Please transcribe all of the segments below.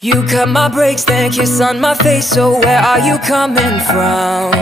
You cut my brakes, then kiss on my face. So where are you coming from?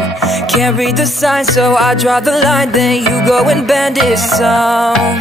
Can't read the signs, so I draw the line. Then you go and bend it some.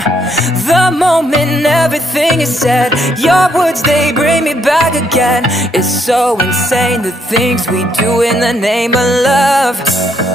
The moment everything is said Your words, they bring me back again. It's so insane the things we do in the name of love.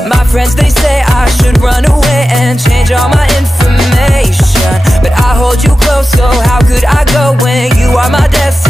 My friends, they say I should run away And change all my information. But I hold you close, so how could I go When you are my destiny.